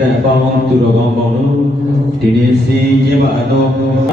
တရားနာပြည်သက်အပေါင်းသူတော်ကောင်းပေါင်းတို့ဒီနေ့စီကျင်းပအတော်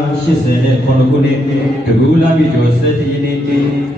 80နဲ့ခုနှစ်ခုနှစ်တကူလာပြီကျော်7ရက်နေ့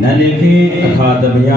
နန္ဒီခေအခါသမယ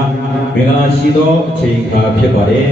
မင်္ဂလာရှိသောအချိန်အခါဖြစ်ပါတယ်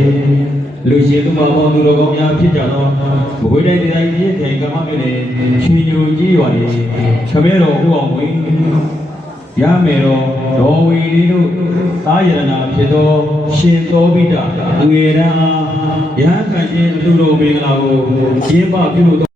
လူရှိသူမပေါင်းသူတော်ကောင်းများဖြစ်ကြသောဘဝတိုင်းတိုင်းပြည်ထိုင်ကမ္မမြို့နယ်ရွှေညိုကြီးရွာနေခမဲတော်ဦးအောင်ဝင်း ရမယ်တော်ဒေါ်ဝီရီတို့သာယရနာဖြစ်သောရှင်သောဘိဒအငယ်ရန်အားရဟန်းခံခြင်းအလူတော်မင်္ဂလာကိုကျင်းပပြုလို့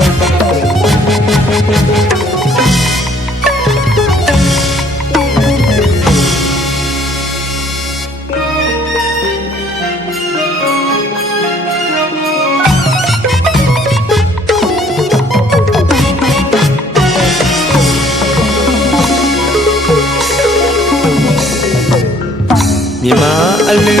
မြမအလူ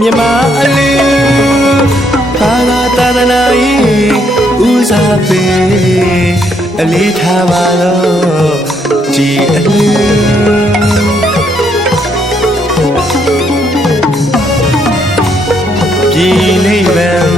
မြမအလူဘာသာတသနာဤဦးစားပေးအလေးထားပါတော့ဒီအလူပြည်နိဗ္ဗာန်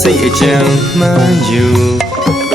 စိတ်အကြံမှန်ယူ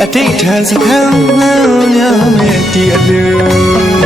အတိတ်ထန်စခန်းမှန်များမဲ့ဒီအလူ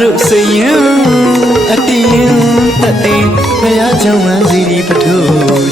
တို့စိတ်ရင်အတီးရင်တသိဘုရားကြောင့်ဝမ်းစီဒီပထု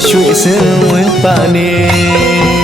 ရွှေစင်ဝဲပါနေ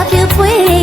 love you, please.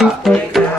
Yeah.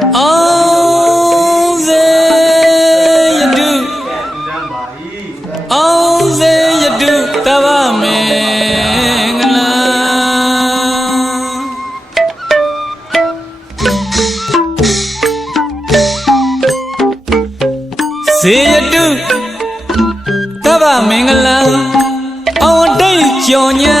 ကြော်ညာ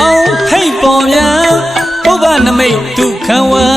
အောင်ဟိတ်ပေါ်များပုဗ္ဗနမိတ်ဒုက္ခဝံ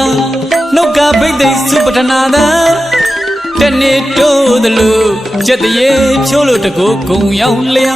နှုတ်ကဘိတ်သိက်စုပတနာသာတနေ့တိုးသလိုကြက်တရေဖြိုးလို့တကူကုံရောက်လျံ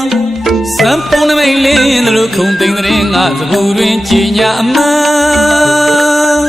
စံပုံနမိတ်လင်းသလိုခုံသိမ့်တဲ့ငါသဘူတွင်ကြည်ညာအမှန်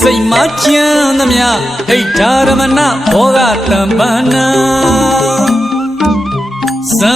စိတ်မချမ်းသမျှဟိတ်ဓာရမဏဘောဂတမ္ပနာ စံ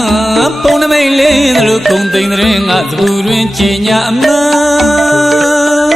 ပုံနမိတ်လင်းသလိုခုံသိမ့်တဲ့ငါသဘူတွင်ကြည်ညာအမှန်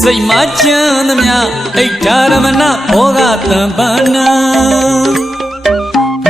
စိတ်မချမ်းသမျှဟိတ်ဓာရမဏဘောဂတမ္ပနာ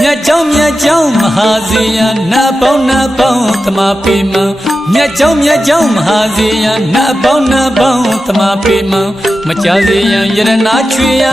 မြတ်เจ้าမြတ်เจ้าမဟာဇေယနာပေါင်းနာပေါင်းသမာပေမံမြတ်เจ้าမြတ်เจ้าမဟာဇေယနာပေါင်းနာပေါင်းသမာပေမံမကြစေယံယရနာချွေယံ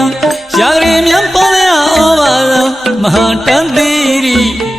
ရာဂရေမြတ်ပေါ်ရဩဘာသောမဟာတန်တိရိက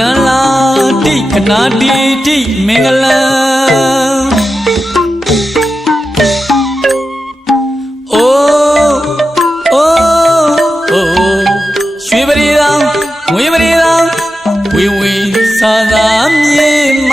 နလာတိကနာတိတိမင်္ဂလံအိုးအိုးအိုးရွှေပရိသံငွေပရိသံဝီဝီသာသာမြေမ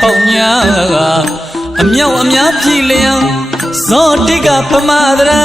ပေါညာကအမြောက်အများပြည်လျံ ဇောတိကပမဒရံ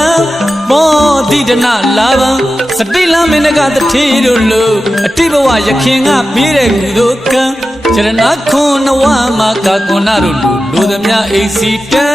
မောတိဒနာလာဘံစတိလမင်းကတထေတို့လိုအတိဘဝယခင်ကပြီးတဲ့ကုသိုလ်ကံကျရဏခွန်နဝမှာကာကွန်နာတို့လိုလူသမျှအိစီတံ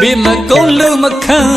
ဘေမကုန်းလူမခန့်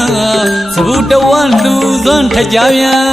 သဘုတဝလူစွန်းထကြပြန်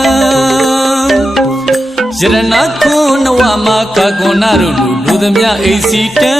ယရနာခွန်နဝမှာကာကွန်နာတို့လူလူသမျှအိစီတံ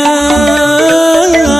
ဘေမ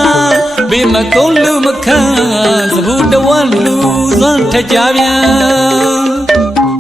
ကုန်းလူမခန့်သဘုတဝလူစွန်းထကြပြန်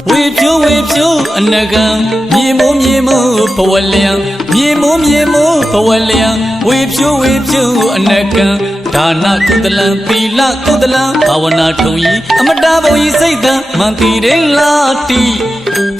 ဝေဖြိုးဝေဖြိုးအနကံမြေမိုးမြေမိုးဘဝလျံမြေမိုးမြေမိုးဘဝလျံဝေဖြိုးဝေဖြိုးအနကံဒါနကုသလံသီလကုသလံဘာဝနာထုံဤအမတဘုံဤစိတ်တံမန္တိရေလာတိ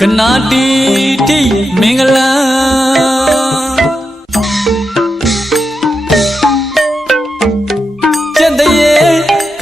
ကနာတိတိမင်္ဂလံ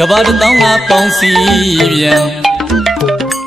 ကဘာတသောင်းငါပေါင်းစီပြန်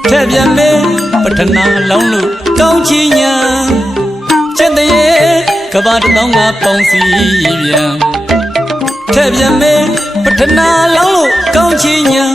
ထက်ပြန်မေပထနာလောင်းလို့ကောင်းချီညာကျက်တရေကဘာတသောင်းငါပေါင်းစီပြန်ထက်ပြန်မေပထနာလောင်းလို့ကောင်းချီညာ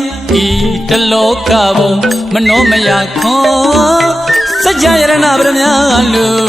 ဤတလောကဘုံမနောမယခွန်စัจ jaya ရဏဗရမလို့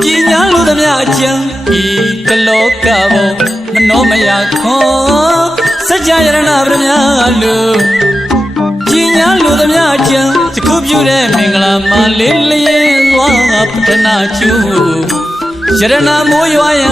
ပညာလူသမျှအကျံဤတလောကဘုံမနောမယခွန် စัจ jaya ရဏဗရမလို့ပညာလူသမျှကျန်စခုပြုတဲ့မင်္ဂလာမလေးလျင်သွားပတနာကျူယရနာမိုးရွာယံ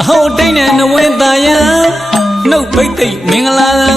အဟောတိတ်နဲ့နဝင်းသားယံနှုတ်ပိတ်သိမ့်မင်္ဂလာသံ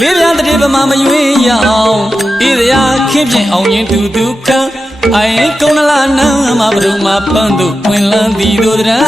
လေးပြားတတိပမာမယွေရအောင်ဣဒရာခင်းပြင်အောင်ရင်သူဒုက္ခအိုင်ကုဏလာနာမဘရုမပန်းသူဝင်လန်းသည်တို့တရံ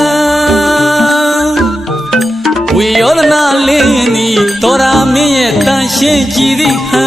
ဝေယောဒနာလင်းသည် တော်ရာမင်းရဲ့တန်ရှင်းကြည်သည်ဟံ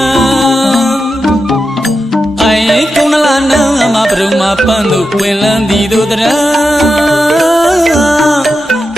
အိုင်ကုဏလာနာမပရုမပန်းသူပွင့်လန်းသည်တို့တရံ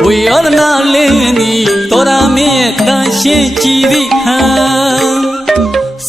ဝေယောဒနာလင်းသည်တော်ရာမင်းရဲ့တန်ရှင်းကြည်သည်ဟံ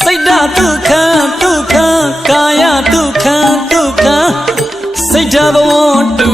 စိတ်ဓာတ်ဒုက္ခဒုက္ခကာယဒုက္ခဒုက္ခစိတ်ဓာတ်ဘဝတု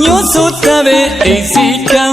ညို့ဆိုတပဲအိစီကံ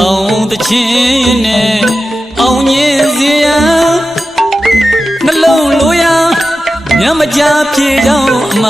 အောင်တချင်းနဲ့ ကြပြေကြောင်းအမ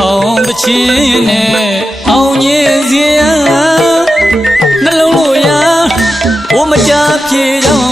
အောင်တချင်းနဲ့အောင်ညင်စီယံနှလုံးလိုရဘိုးမကြပြေကြောင်း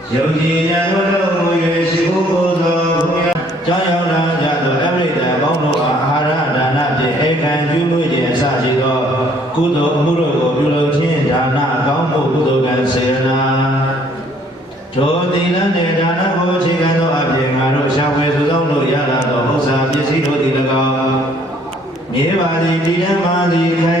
غير مالك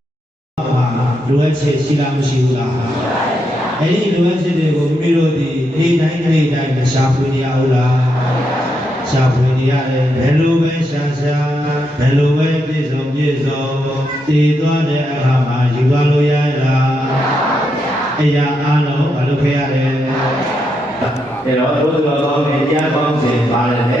အဲ့တော့တို့သူတော်ကောင်းတွေတရားကောင်းစဉ်ပါတယ်လေ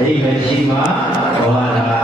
အိမ်မရှိမှဘောရတာ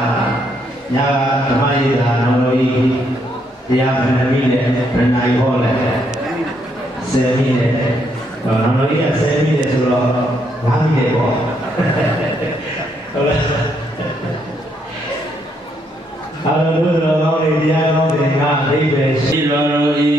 ညာဓမ္မရေးတာတော်တော်ကြီးတရားဗဏ္ဍမိနဲ့ဗဏ္ဍာယဟောလဲဆယ်မိနဲ့တော်တော်ကြီးကဆယ်မိနဲ့ဆိုတော့ဘာမိနဲ့ပေါ့ဟုတ်လားအလုံးစုံတော်ကောင်းတွေတရားကောင်းတွေငါအိဗေရှိတော်တော်ဤ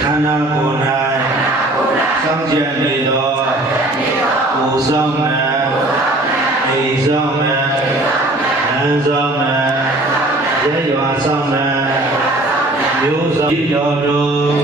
ခန္ဓာကိုယ်၌စောင့်ကြံ ရဲရွာဆောင်နာမျိုးစုံတော်တို့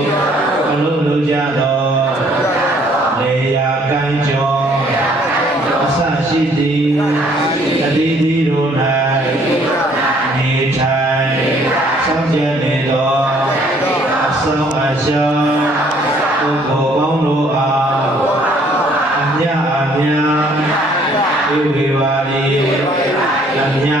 အလုံးလုံးကြတော်လေယာကံကြောအဆရှိသည်